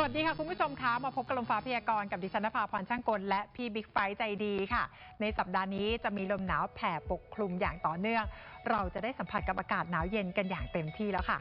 สวัสดีค่ะ คุณผู้ชมคะมาพบกับลมฟ้าพยากรณ์กับดิฉันนภาพรช่างกล และพี่บิ๊กไฟใจดีค่ะ ในสัปดาห์นี้จะมีลมหนาวแผ่ปกคลุมอย่างต่อเนื่อง เราจะได้สัมผัสกับอากาศหนาวเย็นกันอย่างเต็มที่แล้วค่ะ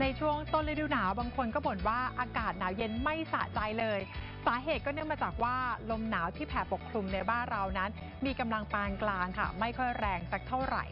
ในช่วงต้นฤดูหนาวบางคนก็บ่นว่าอากาศหนาวเย็นไม่สะใจเลย สาเหตุก็เนื่องมาจากว่าลมหนาวที่แผ่ปกคลุมในบ้านเรานั้น มีกำลังปานกลางค่ะ ไม่ค่อยแรงสักเท่าไหร่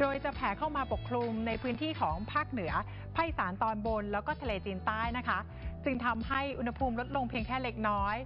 โดยจะแผ่เข้ามาปกคลุมในพื้นที่ของภาคเหนือภาคอีสานตอนบนแล้วก็ทะเลจีนใต้นะคะ จึงทำให้อุณหภูมิลดลงเพียงแค่เล็กน้อย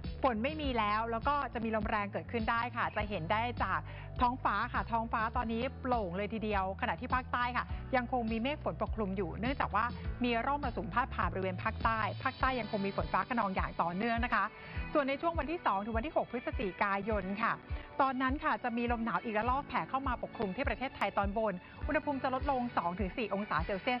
ฝนไม่มีแล้ว แล้วก็จะมีลมแรงเกิดขึ้นได้ค่ะ จะเห็นได้จากท้องฟ้าค่ะ ท้องฟ้าตอนนี้โปร่งเลยทีเดียว ขณะที่ภาคใต้ค่ะ ยังคงมีเมฆฝนปกคลุมอยู่ เนื่องจากว่ามีร่องมรสุมพาดผ่านบริเวณภาคใต้ ภาคใต้ยังคงมีฝนฟ้าขนองอย่างต่อเนื่องนะคะ ส่วนในช่วงวันที่ 2 ถึงวันที่ 6 พฤศจิกายนค่ะ ตอนนั้นค่ะจะมีลมหนาวอีกระลอกแผ่เข้ามาปกคลุมที่ประเทศไทยตอนบน อุณหภูมิจะลดลง 2-4 องศาเซลเซียส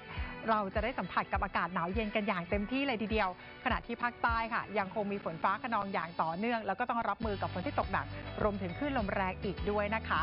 เราจะได้สัมผัสกับอากาศหนาวเย็นกันอย่างเต็มที่เลยทีเดียว ขณะที่ภาคใต้ค่ะ ยังคงมีฝนฟ้าขนองอย่างต่อเนื่อง แล้วก็ต้องรับมือกับฝนที่ตกหนัก รวมถึงคลื่นลมแรงอีกด้วยนะคะ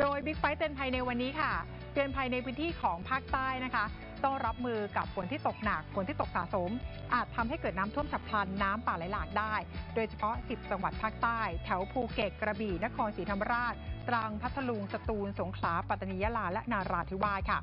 โดยบิ๊กไฟเตือนภัยในวันนี้ค่ะ เตือนภัยในพื้นที่ของภาคใต้นะคะ ต้องรับมือกับฝนที่ตกหนักฝนที่ตกสะสม อาจทำให้เกิดน้ำท่วมฉับพลันน้ำป่าไหลหลากได้ โดยเฉพาะ 10 จังหวัดภาคใต้ แถวภูเก็ตกระบี่ นครศรีธรรมราช ตรังพัทลุงสตูล สงขลาปัตตานียะลาและนาราธิวาสค่ะ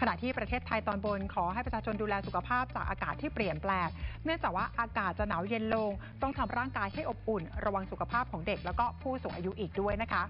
ขณะที่ประเทศไทยตอนบนขอให้ประชาชนดูแลสุขภาพจากอากาศที่เปลี่ยนแปลง เนื่องจากว่าอากาศจะหนาวเย็นลง ต้องทำร่างกายให้อบอุ่น ระวังสุขภาพของเด็กแล้วก็ผู้สูงอายุอีกด้วยนะคะ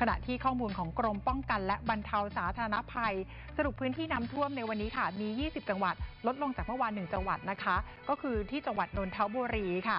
ขณะที่ข้อมูลของกรมป้องกันและบรรเทาสาธารณภัย สรุปพื้นที่น้ำท่วมในวันนี้ค่ะมี 20 จังหวัด ลดลงจากเมื่อวาน 1 จังหวัดนะคะ ก็คือที่จังหวัดนนทบุรีค่ะ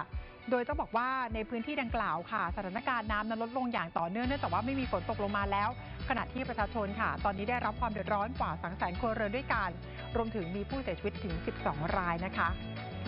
โดยต้องบอกว่าในพื้นที่ดังกล่าวค่ะ สถานการณ์น้ำนั้นลดลงอย่างต่อเนื่องเนื่องจากว่าไม่มีฝนตกลงมาแล้ว ขณะที่ประชาชนค่ะ ตอนนี้ได้รับความเดือดร้อนกว่า2 0 0 0 0ครัวเรือนด้วยกัน รวมถึงมีผู้เสียชีวิตถึง 12 รายนะคะ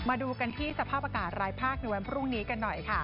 มาดูกันที่สภาพอากาศรายภาคในวันพรุ่งนี้กันหน่อยค่ะ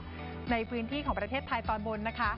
ในพื้นที่ของประเทศไทยตอนบนนะคะ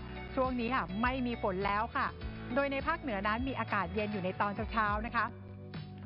ช่วงนี้ค่ะไม่มีฝนแล้วค่ะ โดยในภาคเหนือนั้นมีอากาศเย็นอยู่ในตอนเช้าๆนะคะ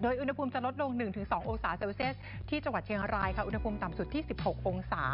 โดยอุณหภูมิจะลดลง 1-2 องศาเซลเซียส ที่จังหวัดเชียงรายค่ะอุณหภูมิต่ำสุดที่ 16 องศา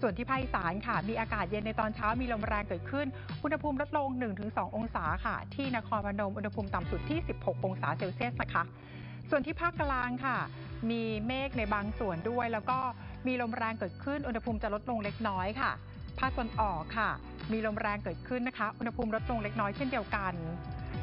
ส่วนที่ภาคอีสานค่ะ มีอากาศเย็นในตอนเช้ามีลมแรงเกิดขึ้น อุณหภูมิลดลง 1-2 องศาค่ะ ที่นครพนมอุณหภูมิต่ำสุดที่ 16 องศาเซลเซียสนะคะ ส่วนที่ภาคกลางค่ะ มีเมฆในบางส่วนด้วย แล้วก็มีลมแรงเกิดขึ้น อุณหภูมิจะลดลงเล็กน้อยค่ะ ภาคตะวันออกค่ะ มีลมแรงเกิดขึ้นนะคะ อุณหภูมิลดลงเล็กน้อยเช่นเดียวกัน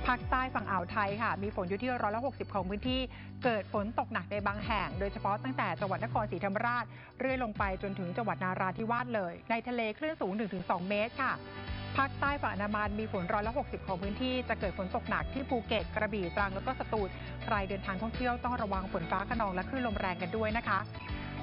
ภาคใต้ฝั่งอ่าวไทยค่ะ มีฝนอยู่ที่ร้อยละ60ของพื้นที่ เกิดฝนตกหนักในบางแห่ง โดยเฉพาะตั้งแต่จังหวัดนครศรีธรรมราช เรื่อยลงไปจนถึงจังหวัดนาราธิวาสเลย ในทะเลคลื่นสูง 1-2 เมตรค่ะภาคใต้ฝั่งอันดามันมีฝนร้อยละ 60 ของพื้นที่จะเกิดฝนตกหนักที่ภูเก็ตกระบี่ตรังแล้วก็สตูลใครเดินทางท่องเที่ยวต้องระวังฝนฟ้าขนองและคลื่นลมแรงกันด้วยนะคะ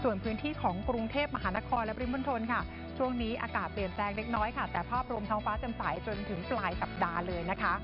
ส่วนพื้นที่ของกรุงเทพมหานครและปริมณฑลค่ะ ช่วงนี้อากาศเปลี่ยนแปลงเล็กน้อยค่ะ แต่ภาพรวมท้องฟ้าแจ่มใสจนถึงปลายสัปดาห์เลยนะคะ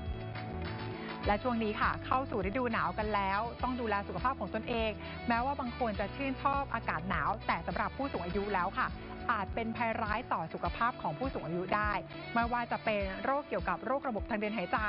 และช่วงนี้ค่ะ เข้าสู่ฤดูหนาวกันแล้ว ต้องดูแลสุขภาพของตนเอง แม้ว่าบางคนจะชื่นชอบอากาศหนาว แต่สำหรับผู้สูงอายุแล้วค่ะอาจเป็นภัยร้ายต่อสุขภาพของผู้สูงอายุได้ ไม่ว่าจะเป็นโรคเกี่ยวกับโรคระบบทางเดินหายใจ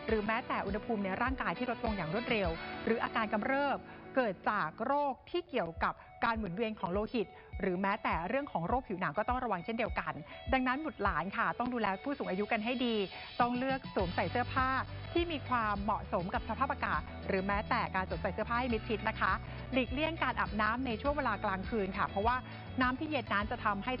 หรือแม้แต่อุณหภูมิในร่างกายที่ลดลงอย่างรวดเร็ว หรืออาการกำเริบ เกิดจากโรคที่เกี่ยวกับการหมุนเวียนของโลหิต หรือแม้แต่เรื่องของโรคผิวหนังก็ต้องระวังเช่นเดียวกัน ดังนั้นบุตรหลานค่ะ ต้องดูแลผู้สูงอายุกันให้ดี ต้องเลือกสวมใส่เสื้อผ้าที่มีความเหมาะสมกับสภาพอากาศ หรือแม้แต่การสวมใส่เสื้อผ้าให้มิดชิดนะคะ หลีกเลี่ยงการอาบน้ำในช่วงเวลากลางคืนค่ะ เพราะว่าน้ำที่เย็นนั้นจะทำให้เ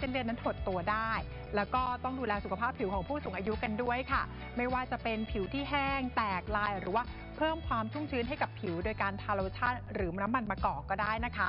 ส้นเลือดนั้นถดตัวได้ แล้วก็ต้องดูแลสุขภาพผิวของผู้สูงอายุกันด้วยค่ะ ไม่ว่าจะเป็นผิวที่แห้งแตกลายหรือว่า เพิ่มความชุ่มชื้นให้กับผิว โดยการทาโลชั่นหรือน้ำมันมะกอกก็ได้นะคะ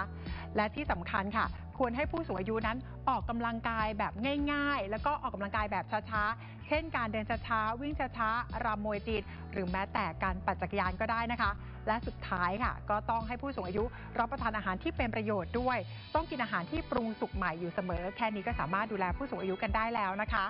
และที่สำคัญค่ะ ควรให้ผู้สูงอายุนั้นออกกำลังกายแบบง่าย ๆ แล้วก็ออกกำลังกายแบบช้าๆ เช่น การเดินช้าๆ วิ่งช้าๆ รำมวยจีนหรือแม้แต่การปั่นจักรยานก็ได้นะคะ และสุดท้ายค่ะ ก็ต้องให้ผู้สูงอายุรับประทานอาหารที่เป็นประโยชน์ด้วย ต้องกินอาหารที่ปรุงสุกใหม่อยู่เสมอ แค่นี้ก็สามารถดูแลผู้สูงอายุกันได้แล้วนะคะ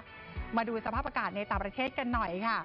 มาดูสภาพอากาศในต่างประเทศกันหน่อยค่ะ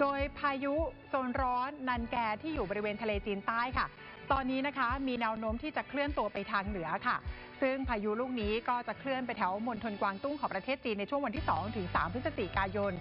โดยพายุโซนร้อนนันแกที่อยู่บริเวณทะเลจีนใต้ค่ะ ตอนนี้นะคะมีแนวโน้มที่จะเคลื่อนตัวไปทางเหนือค่ะ ซึ่งพายุลูกนี้ก็จะเคลื่อนไปแถวมณฑลกวางตุ้งของประเทศจีนในช่วงวันที่ 2 ถึง 3 พฤศจิกายน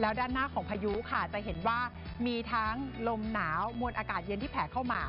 แล้วด้านหน้าของพายุค่ะจะเห็นว่ามีทั้งลมหนาวมวลอากาศเย็นที่แผ่เข้ามา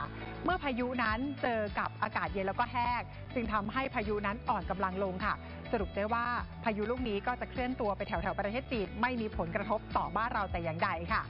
เมื่อพายุนั้นเจอกับอากาศเย็นแล้วก็แห้งจึงทำให้พายุนั้นอ่อนกำลังลงค่ะ สรุปได้ว่าพายุลูกนี้ก็จะเคลื่อนตัวไปแถวแถวประเทศจีนไม่มีผลกระทบต่อบ้านเราแต่อย่างใดค่ะ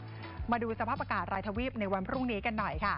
มาดูสภาพอากาศรายทวีปในวันพรุ่งนี้กันหน่อยค่ะ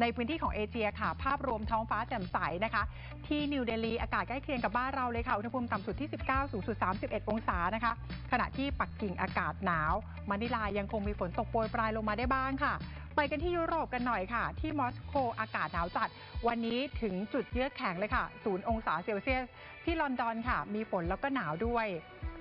ในพื้นที่ของเอเชียค่ะ ภาพรวมท้องฟ้าแจ่มใสนะคะ ที่นิวเดลีอากาศใกล้เคียงกับบ้านเราเลยค่ะ อุณหภูมิต่ำสุดที่ 19 สูงสุด 31 องศานะคะ ขณะที่ปักกิ่งอากาศหนาวมะนิลายังคงมีฝนตกโปรยปลายลงมาได้บ้างค่ะ ไปกันที่ยุโรปกันหน่อยค่ะ ที่มอสโกอากาศหนาวจัด วันนี้ถึงจุดเยือกแข็งเลยค่ะ 0 องศาเซลเซียส ที่ลอนดอนค่ะ มีฝนแล้วก็หนาวด้วย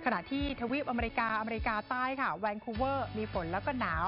ขณะที่ทวีปอเมริกาอเมริกาใต้ค่ะแวนคูเวอร์มีฝนแล้วก็หนาว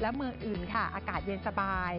และเมืองอื่นค่ะ อากาศเย็นสบาย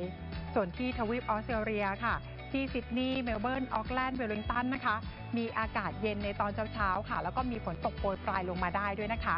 ส่วนที่ทวีปออสเตรเลียค่ะ ที่ซิดนีย์เมลเบิร์นออกแลนด์เวลลิงตันนะคะ มีอากาศเย็นในตอนเช้าๆค่ะ แล้วก็มีฝนตกโปรยปลายลงมาได้ด้วยนะคะ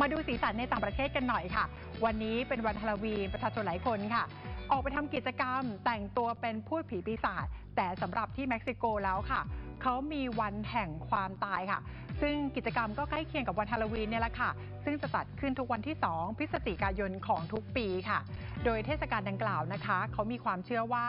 มาดูสีสันในต่างประเทศกันหน่อยค่ะ วันนี้เป็นวันฮาโลวีนประชาชนหลายคนค่ะ ออกไปทำกิจกรรม แต่งตัวเป็นพูดผีปีศาจแต่สำหรับที่เม็กซิโกแล้วค่ะ เขามีวันแห่งความตายค่ะ ซึ่งกิจกรรมก็ใกล้เคียงกับวันฮาโลวีนเนี่ยแหละค่ะ ซึ่งจะจัดขึ้นทุกวันที่ 2 พฤศจิกายนของทุกปีค่ะ โดยเทศกาลดังกล่าวนะคะ เขามีความเชื่อว่า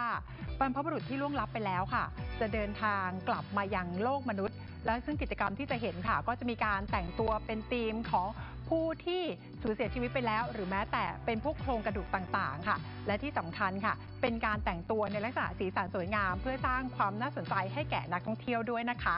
บรรพบุรุษที่ล่วงลับไปแล้วค่ะ จะเดินทางกลับมายังโลกมนุษย์ และซึ่งกิจกรรมที่จะเห็นค่ะ ก็จะมีการแต่งตัวเป็นธีมของ ผู้ที่สูญเสียชีวิตไปแล้ว หรือแม้แต่เป็นพวกโครงกระดูกต่างๆ ค่ะ และที่สำคัญค่ะ เป็นการแต่งตัวในลักษณะสีสันสวยงาม เพื่อสร้างความน่าสนใจให้แก่นักท่องเที่ยวด้วยนะคะ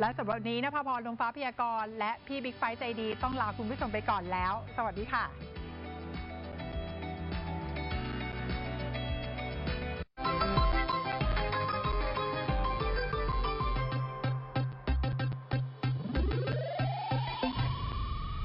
และสำหรับนี้นภพรลงฟ้าพยากรณ์และพี่บิ๊กไฟใจดีต้องลาคุณผู้ชมไปก่อนแล้ว สวัสดีค่ะ